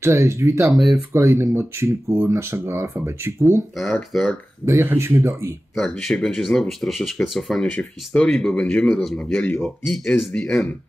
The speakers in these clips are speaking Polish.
Cześć, witamy w kolejnym odcinku naszego alfabeciku. Tak, tak. Dojechaliśmy do I. Tak, dzisiaj będzie znowuż troszeczkę cofania się w historii, bo będziemy rozmawiali o ISDN.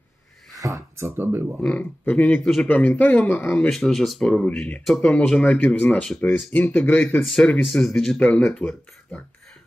Ha, co to było? No, pewnie niektórzy pamiętają, a myślę, że sporo ludzi nie. Co to może najpierw znaczy? To jest Integrated Services Digital Network. Tak,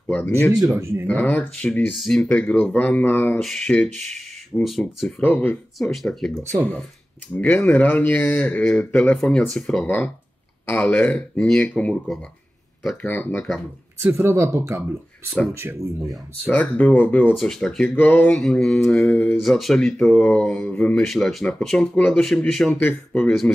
ładnie. Brzmi groźnie, nie? tak, czyli zintegrowana sieć usług cyfrowych, coś takiego. Co to? Generalnie y, telefonia cyfrowa, ale nie komórkowa. Taka na kablu. Cyfrowa po kablu, w skrócie ujmując. Tak, było, było coś takiego. Mm, y, Zaczęli to wymyślać na początku lat 80., powiedzmy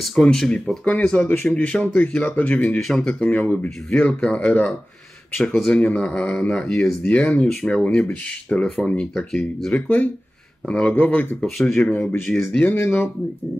skończyli pod koniec lat 80. i lata 90. to miały być wielka era przechodzenia na, na ISDN. Już miało nie być telefonii takiej zwykłej, analogowej, tylko wszędzie miały być ISDN-y. No,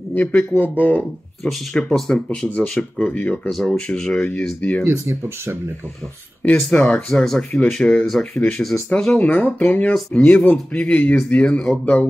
nie pykło, bo troszeczkę postęp poszedł za szybko i okazało się, że ISDN Jest niepotrzebny po prostu. jest tak, za, za, chwilę się, za chwilę się zestarzał, natomiast niewątpliwie ISDN oddał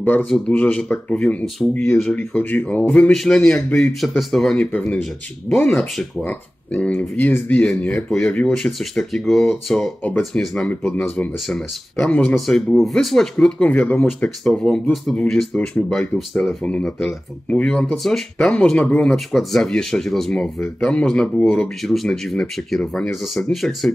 bardzo duże, że tak powiem, usługi, jeżeli chodzi o wymyślenie jakby i przetestowanie pewnych rzeczy. Bo na przykład w ISDN-ie pojawiło się coś takiego, co obecnie znamy pod nazwą SMS. Tam można sobie było wysłać krótką wiadomość tekstową do 128 bajtów z telefonu na telefon. Mówi wam to coś? Tam można było na przykład zawieszać rozmowy, tam można było robić różne dziwne przekierowania. Zasadniczo, jak sobie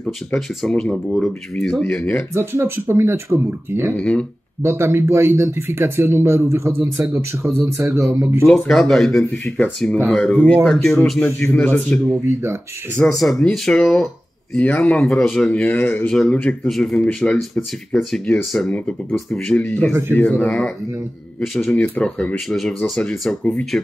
poczytacie, co można było robić w ISDN-ie, Zaczyna przypominać komórki, nie? mhm. Bo tam i była identyfikacja numeru wychodzącego, przychodzącego. Mogliście blokada sobie- identyfikacji tak, numeru i wyłączyć, takie różne dziwne rzeczy. było widać. Zasadniczo ja mam wrażenie, że ludzie, którzy wymyślali specyfikację GSM-u, to po prostu wzięli ISDN-a. wzorowali, no. Myślę, że nie trochę. Myślę, że w zasadzie całkowicie,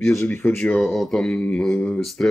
jeżeli chodzi o, o tą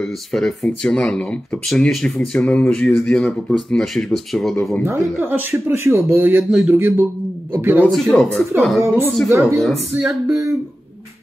e, sferę funkcjonalną, to przenieśli funkcjonalność ISDN-a po prostu na sieć bezprzewodową No i ale to aż się prosiło, bo jedno i drugie bo opierało Było się cyfrowe, na cyfrowa tak, usługa, cyfrowe. więc jakby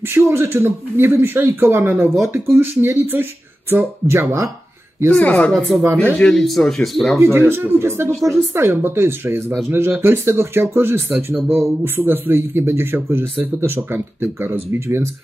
siłą rzeczy, no nie wymyślali koła na nowo, tylko już mieli coś, co działa, jest Tak, rozpracowane. wiedzieli, co się i sprawdza, Wiedzieli, że ludzie z tego tak. korzystają, bo to jeszcze jest ważne, że ktoś z tego chciał korzystać, no bo usługa, z której nikt nie będzie chciał korzystać, to też o kant tyłka rozbić, więc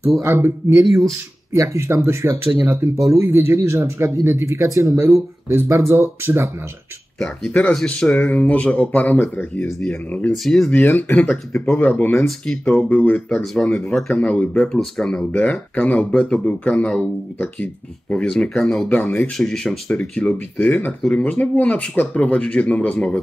tu aby mieli już jakieś tam doświadczenie na tym polu i wiedzieli, że na przykład identyfikacja numeru to jest bardzo przydatna rzecz. Tak, i teraz jeszcze może o parametrach ISDN. No więc ISDN, taki typowy abonencki, to były tak zwane dwa kanały B plus kanał D. Kanał B to był kanał, taki powiedzmy kanał danych, 64 kilobity, na którym można było na przykład prowadzić jedną rozmowę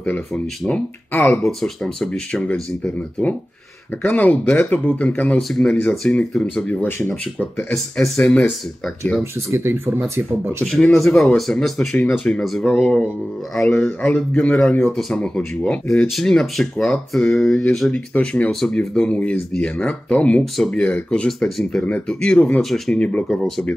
telefoniczną, albo coś tam sobie ściągać z internetu. A kanał D to był ten kanał sygnalizacyjny, którym sobie właśnie na przykład te SMS-y takie Tam wszystkie te informacje to poboczne. się nie nazywało SMS, to się inaczej nazywało, ale, ale generalnie o to samo chodziło. Y, Czyli na przykład, y, jeżeli ktoś miał sobie w domu ISDN-a, to mógł sobie korzystać z internetu i równocześnie nie blokował sobie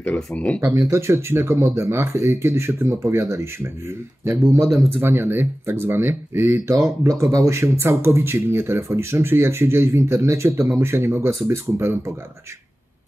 telefonu. Pamiętacie odcinek o modemach? Y, Kiedyś o tym opowiadaliśmy. Jak był modem wdzwaniany, tak zwany, to blokowało się całkowicie linię telefoniczną, czyli jak siedziałeś w internecie, to mamusia nie mogła sobie z kumplem pogadać.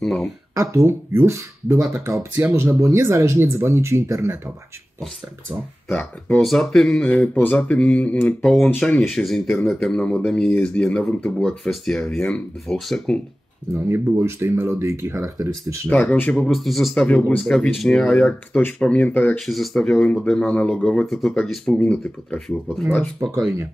No. A tu już była taka opcja, można było niezależnie dzwonić i internetować. Postęp, co? Tak. Poza tym, y, poza tym y, połączenie się z internetem na modemie ISDN-owym to była kwestia, ja wiem, dwóch sekund. No, nie było już tej melodyjki charakterystycznej. Tak, on się po prostu zestawiał błyskawicznie, a jak ktoś pamięta, jak się zestawiały modemy analogowe, to to tak i z pół minuty potrafiło No, potrwać. spokojnie.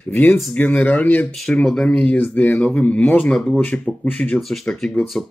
Więc generalnie przy modemie ISDN-owym można było się pokusić o coś takiego, co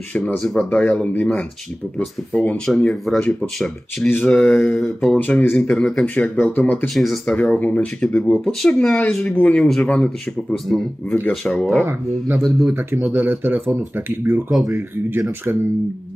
się nazywa dial on demand, czyli po prostu połączenie w razie potrzeby. Czyli, że połączenie z internetem się jakby automatycznie zestawiało w momencie, kiedy było potrzebne, a jeżeli było nieużywane, to się po prostu wygaszało. Tak, nawet były takie modele telefonów takich biurkowych, gdzie na przykład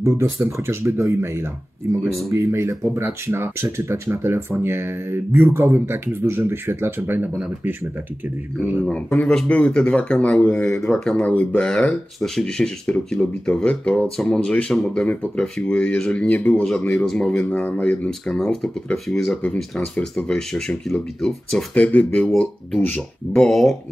był dostęp chociażby do e-maila i mogłeś Mhm. sobie e-maile pobrać, na, przeczytać na telefonie biurkowym takim z dużym wyświetlaczem, pamiętam, bo nawet mieliśmy taki kiedyś biurze. No, ponieważ były te dwa kanały, dwa kanały B, te 64 kilobitowe, to co mądrzejsze modemy potrafiły, jeżeli nie było żadnej rozmowy na, na jednym z kanałów, to potrafiły zapewnić transfer 128 kilobitów, co wtedy było dużo. Bo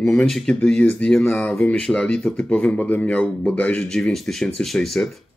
w momencie, kiedy ISDN-a wymyślali, to typowy modem miał bodajże 9600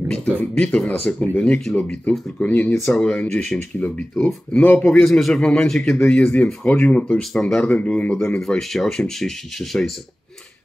bitów, tak. bitów na sekundę, nie kilobitów, tylko nie, niecałe 10 kilobitów. No powiedzmy, że w momencie, kiedy ISDN wchodził, no to już standardem były modemy 28, 33, 600.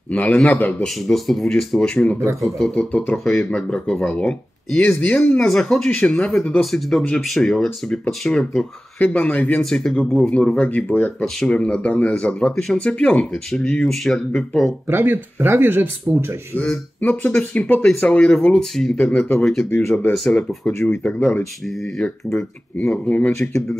No ale nadal do, do 128 no to, to, to, to, to trochę jednak brakowało. ISDN na zachodzie się nawet dosyć dobrze przyjął. Jak sobie patrzyłem, to chyba najwięcej tego było w Norwegii, bo jak patrzyłem na dane za 2005, czyli już jakby po... Prawie, prawie że współcześnie. No przede wszystkim po tej całej rewolucji internetowej, kiedy już ADSL-e powchodziły i tak dalej, czyli jakby no, w momencie, kiedy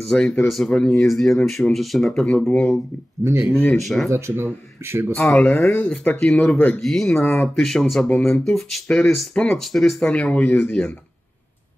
zainteresowanie ISDN-em siłą rzeczy na pewno było Mniejsze. mniejsze. Zaczynał się Ale w takiej Norwegii na 1000 abonentów 400, ponad 400 miało ISDN.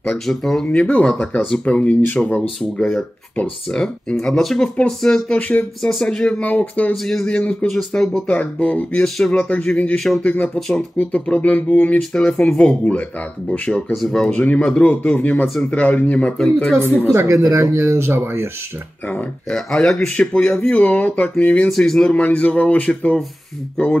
Także to nie była taka zupełnie niszowa usługa jak w Polsce. A dlaczego w Polsce to się w zasadzie mało kto z ISDN korzystał? Bo tak, bo jeszcze w latach 90. na początku to problem było mieć telefon w ogóle, tak, bo się okazywało, że nie ma drutów, nie ma centrali, nie ma tamtego, nie ma Infrastruktura tamtego. generalnie leżała jeszcze. Tak. A jak już się pojawiło, tak mniej więcej znormalizowało się to w około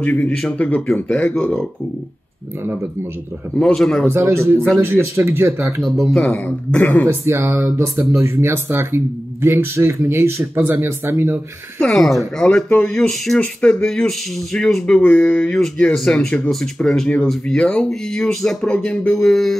95 roku. No nawet może trochę. Może nawet Zależy, zależy jeszcze gdzie, tak, no bo Tak. była kwestia dostępność w miastach i większych, mniejszych, poza miastami, no Tak, ale to już, już wtedy, już, już były, już GSM się dosyć prężnie rozwijał i już za progiem były,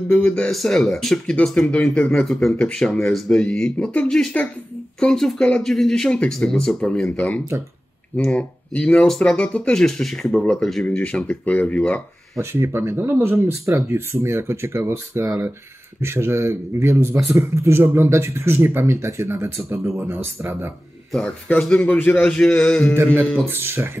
były DSL-e. Szybki dostęp do internetu, ten tepsiany SDI, no to gdzieś tak końcówka lat 90. z tego co pamiętam. tak. No. I Neostrada to też jeszcze się chyba w latach 90. pojawiła. Właśnie nie pamiętam. No możemy sprawdzić w sumie jako ciekawostkę, ale myślę, że wielu z Was, którzy oglądacie, to już nie pamiętacie nawet, co to było Neostrada. Tak, w każdym bądź razie... Internet pod strzechy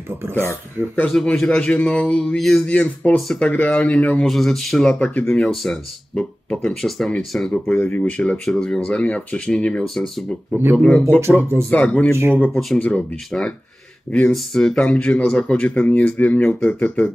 po prostu. Tak, w każdym bądź razie, no, ISDN w Polsce tak realnie miał może ze 3 lata, kiedy miał sens, bo potem przestał mieć sens, bo pojawiły się lepsze rozwiązania, a wcześniej nie miał sensu, bo, bo Nie problem, było po bo czym go tak, bo nie było go po czym zrobić, tak? Więc y, tam, gdzie na zachodzie ten ISDN miał te, te, te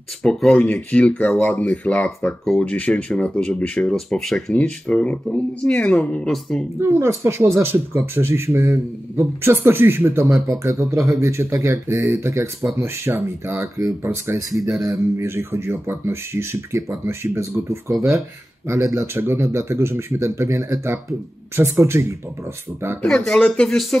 spokojnie kilka ładnych lat, tak koło 10 na to, żeby się rozpowszechnić, to, no to nie, no po prostu No u nas poszło za szybko, przeszliśmy, bo przeskoczyliśmy tą epokę, to trochę wiecie, tak jak, y, tak jak z płatnościami, tak? Polska jest liderem, jeżeli chodzi o płatności, szybkie płatności bezgotówkowe, ale dlaczego? No dlatego, że myśmy ten pewien etap przeskoczyli po prostu, tak? Tak, ale to wiesz co,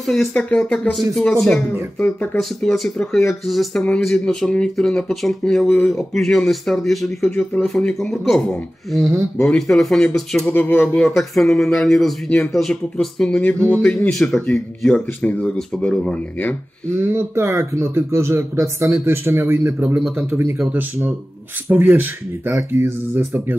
to jest taka, taka To jest sytuacja, podobnie. to, taka sytuacja trochę jak ze Stanami Zjednoczonymi, które na początku miały opóźniony start, jeżeli chodzi o telefonię komórkową. Mhm. Bo u nich telefonia bezprzewodowa była tak fenomenalnie rozwinięta, że po prostu no, nie było Mm. tej niszy takiej gigantycznej do zagospodarowania, nie? No tak, no tylko, że akurat Stany to jeszcze miały inny problem, bo tam to wynikało też no, z powierzchni, tak? I ze stopnia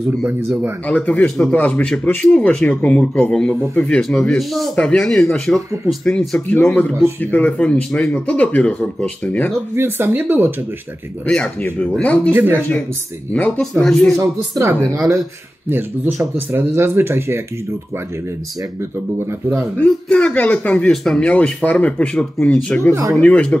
zurbanizowania. Ale to wiesz, to, to aż by się prosiło właśnie o komórkową, no bo to wiesz, no wiesz, No. stawianie na środku pustyni co kilometr właśnie. budki telefonicznej, no to dopiero są koszty, nie? No więc tam nie było czegoś takiego. No jak nie było? Na No, Gdzie autostradzie, na pustyni? na No, autostradzie. autostrady, No. no ale nie, wzdłuż autostrady zazwyczaj się jakiś drut kładzie, więc jakby to było naturalne. No tak, ale tam wiesz, tam miałeś farmę pośrodku niczego, No tak. dzwoniłeś do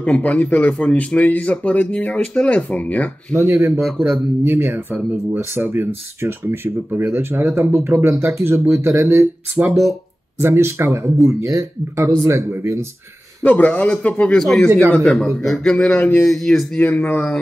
kompanii telefonicznej i za parę dni miałeś telefon, nie? No nie wiem, bo akurat nie miałem farmy w USA, więc ciężko mi się wypowiadać, no ale tam był problem taki, że były tereny słabo zamieszkałe ogólnie, a rozległe, więc Dobra, ale to powiedzmy No, jest nie na temat. bo tak. Generalnie ISDN na,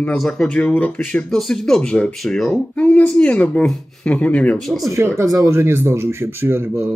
na zachodzie Europy się dosyć dobrze przyjął, a u nas nie, no bo, no bo nie miał no czasu. to się tak? okazało, że nie zdążył się przyjąć, bo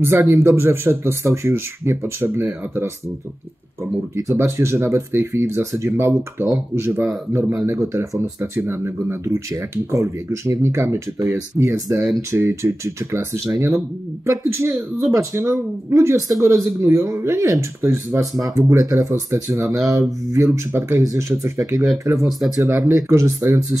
zanim dobrze wszedł, to stał się już niepotrzebny, a teraz no, to komórki. Zobaczcie, że nawet w tej chwili w zasadzie mało kto używa normalnego telefonu stacjonarnego na drucie, jakimkolwiek. Już nie wnikamy, czy to jest ISDN, czy, czy, czy, czy klasyczna linia. No praktycznie, zobaczcie, no ludzie z tego rezygnują. Ja nie wiem, czy ktoś z Was ma w ogóle telefon stacjonarny, a w wielu przypadkach jest jeszcze coś takiego jak telefon stacjonarny korzystający z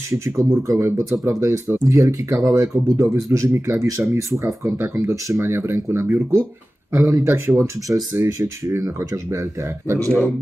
sieci komórkowej, bo co prawda jest to wielki kawałek obudowy z dużymi klawiszami i słuchawką taką do trzymania w ręku na biurku, ale on i tak się łączy przez y, sieć y, no, chociażby LTE. Także No.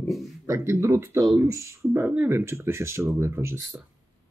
taki drut to już chyba nie wiem, czy ktoś jeszcze w ogóle korzysta.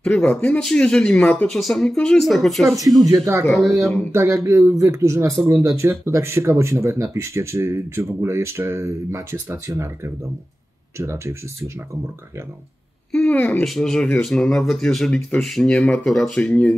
Prywatnie, znaczy jeżeli ma, to czasami korzysta, No, chociaż... starsi ludzie, tak, tak, ale ja, no. tak jak wy, którzy nas oglądacie, to tak z ciekawości nawet napiszcie, czy, czy w ogóle jeszcze macie stacjonarkę w domu. Czy raczej wszyscy już na komórkach jadą. No ja myślę, że wiesz, no nawet jeżeli ktoś nie ma, to raczej nie,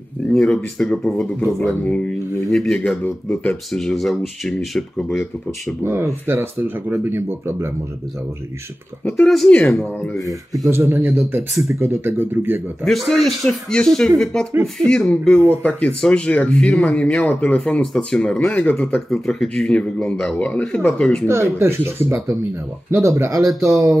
nie robi z tego powodu problemu i nie, nie biega do, do tepsy, że załóżcie mi szybko, bo ja tu potrzebuję. No teraz to już akurat by nie było problemu, żeby założyli szybko. No teraz nie, no ale wiesz. Tylko, że no nie do tepsy, tylko do tego drugiego, tak. Wiesz co, jeszcze, jeszcze w wypadku firm było takie coś, że jak firma nie miała telefonu stacjonarnego, to tak to trochę dziwnie wyglądało, ale chyba to już minęło. Tak, też te już czasy. chyba to minęło. No dobra, ale to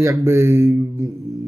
jakby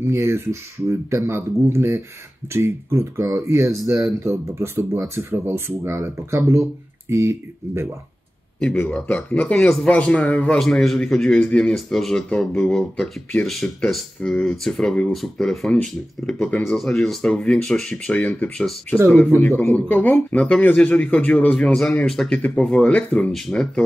nie jest już temat główny, czyli krótko ISDN, to po prostu była cyfrowa usługa, ale po kablu i była. I była, tak. Natomiast ważne, ważne, jeżeli chodzi o SDN, jest to, że to był taki pierwszy test y, cyfrowych usług telefonicznych, który potem w zasadzie został w większości przejęty przez, przez telefonię komórkową. Natomiast jeżeli chodzi o rozwiązania już takie typowo elektroniczne, to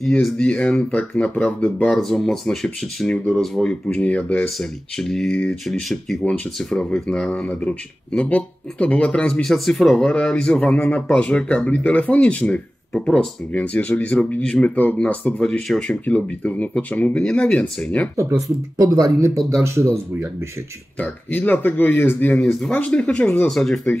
ISDN tak naprawdę bardzo mocno się przyczynił do rozwoju później ADSL-i, czyli, czyli szybkich łączy cyfrowych na, na drucie. No bo to była transmisja cyfrowa realizowana na parze kabli telefonicznych po prostu, więc jeżeli zrobiliśmy to na 128 kilobitów, no to czemu by nie na więcej, nie? Po prostu podwaliny pod dalszy rozwój jakby sieci. Tak. I dlatego ISDN jest ważny, chociaż w zasadzie w tej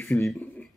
chwili...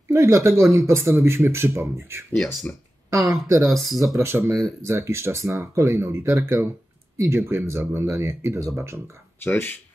No i dlatego o nim postanowiliśmy przypomnieć. Jasne. A teraz zapraszamy za jakiś czas na kolejną literkę i dziękujemy za oglądanie i do zobaczenia. Cześć.